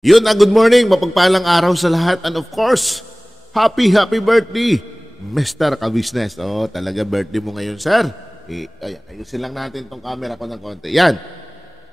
Yun na, good morning, mapagpalang araw sa lahat. And of course, happy, happy birthday, Mr. Kabisnes. Oh, talaga birthday mo ngayon, sir. Eh, ay, ayusin lang natin tong camera ko ng konti. Yan.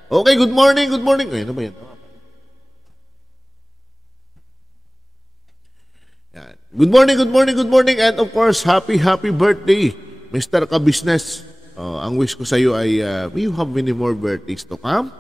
Okay, good morning, good morning. Ay, ano ba yan? Yan. Good morning, good morning, good morning. And of course, happy, happy birthday, Mr. Kabisnes. Oh, ang wish ko sa iyo ay uh, you have many more birthdays to come.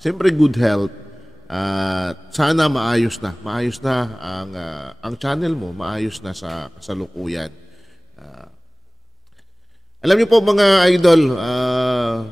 Siyempre, good health. At sana maayos na. Maayos na ang ah, ang channel mo, maayos na sa kasalukuyan. Ah, alam niyo po mga idol, ah,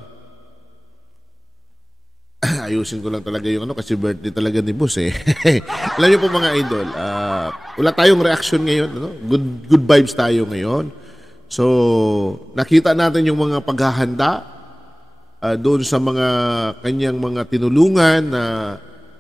ayusin ko lang talaga yung ano kasi birthday talaga ni Boss eh. alam niyo po mga idol, ah, wala tayong reaction ngayon, ano? Good good vibes tayo ngayon. So, nakita natin yung mga paghahanda ah, doon sa mga kanyang mga tinulungan na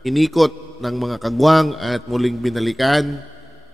inikot ng mga kagwang at muling binalikan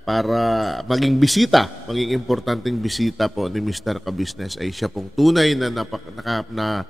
para maging bisita, maging importanteng bisita po ni Mr. Kabisnes ay siya pong tunay na, napak, naka, na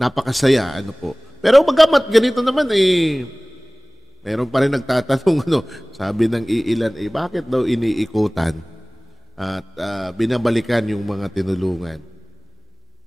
napakasaya ano po. Pero magamat ganito naman eh meron pa rin nagtatanong ano, sabi ng iilan eh bakit daw iniikutan at ah, binabalikan yung mga tinulungan.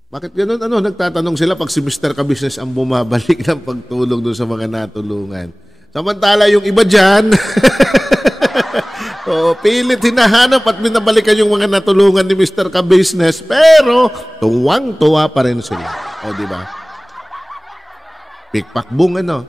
Bakit ganun? Ano, nagtatanong sila pag si Mr. Kabisnes ang bumabalik ng pagtulong doon sa mga natulungan. Samantala yung iba dyan, oh, pilit hinahanap at binabalikan yung mga natulungan ni Mr. Kabisnes. Pero, tuwang-tuwa pa rin sila. O, di ba? Pikpakbong ano.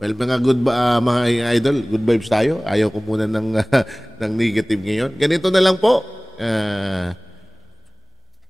Well, mga good ah, mga idol, good vibes tayo. Ayaw ko muna ng, ng negative ngayon. Ganito na lang po. Ah,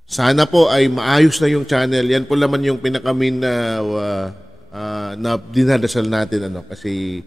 sana po ay maayos na yung channel. Yan po naman yung pinakamin na uh, uh, na dinadasal natin ano kasi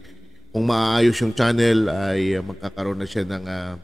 kung maayos yung channel ay magkakaroon na siya ng uh,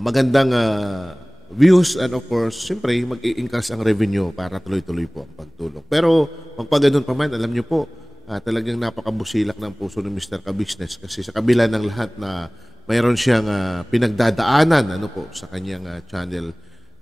magandang uh, views and of course, siyempre mag-i-increase ang revenue para tuloy-tuloy po ang pagtulong. Pero magpaganon pa man, alam niyo po, uh, talagang napakabusilak ng puso ng Mr. Kabisnes kasi sa kabila ng lahat na mayroon siyang uh, pinagdadaanan ano po sa kanyang uh, channel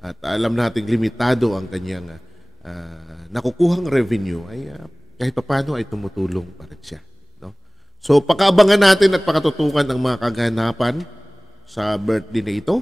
at alam nating limitado ang kanyang uh, nakukuhang revenue ay uh, kahit paano ay tumutulong pa rin siya. No? So pakaabangan natin at pakatutukan ang mga kaganapan sa birthday na ito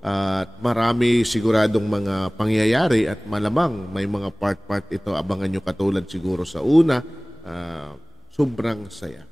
at marami siguradong mga pangyayari at malamang may mga part-part ito abangan nyo katulad siguro sa una uh, sobrang saya.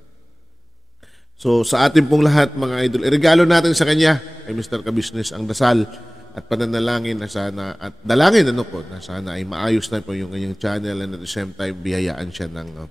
So sa atin pong lahat mga idol, iregalo natin sa kanya ay Mr. Kabisnes ang dasal at pananalangin na sana at dalangin ano po na sana ay maayos na po yung kanyang channel and at the same time biyayaan siya ng uh,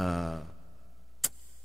uh,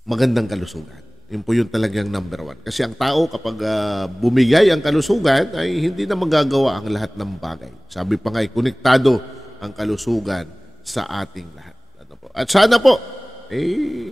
magandang kalusugan. Yun po yung talagang number one. Kasi ang tao kapag uh, bumigay ang kalusugan ay hindi na magagawa ang lahat ng bagay. Sabi pa nga, konektado ang kalusugan sa ating lahat. Ano po? At sana po, eh,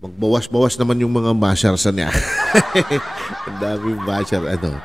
magbawas-bawas naman yung mga bashar sa niya. Ang daming bashar, ano.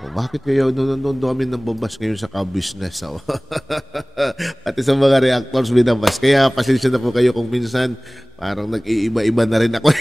O, bakit kayo nung dami ng babas ngayon sa ka-business? Oh? Pati sa mga reactors binabas. Kaya pasensya na po kayo kung minsan parang nag-iiba-iba na rin ako.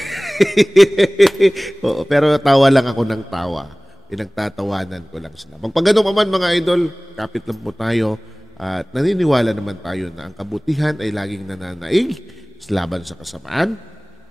Oo, pero tawa lang ako ng tawa. Pinagtatawanan ko lang sila. Magpagano pa man mga idol, kapit lang po tayo. At naniniwala naman tayo na ang kabutihan ay laging nananaig laban sa kasamaan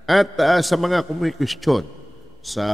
at uh, sa mga kumikustyon sa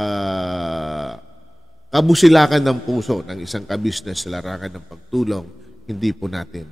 kabusilakan ng puso ng isang kabisnes sa larangan ng pagtulong, hindi po natin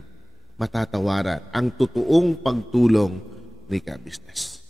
matatawaran ang totoong pagtulong ni kabisnes.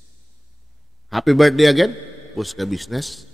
Happy birthday again, Boss Kabisnes.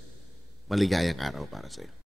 Maligayang araw para sa iyo.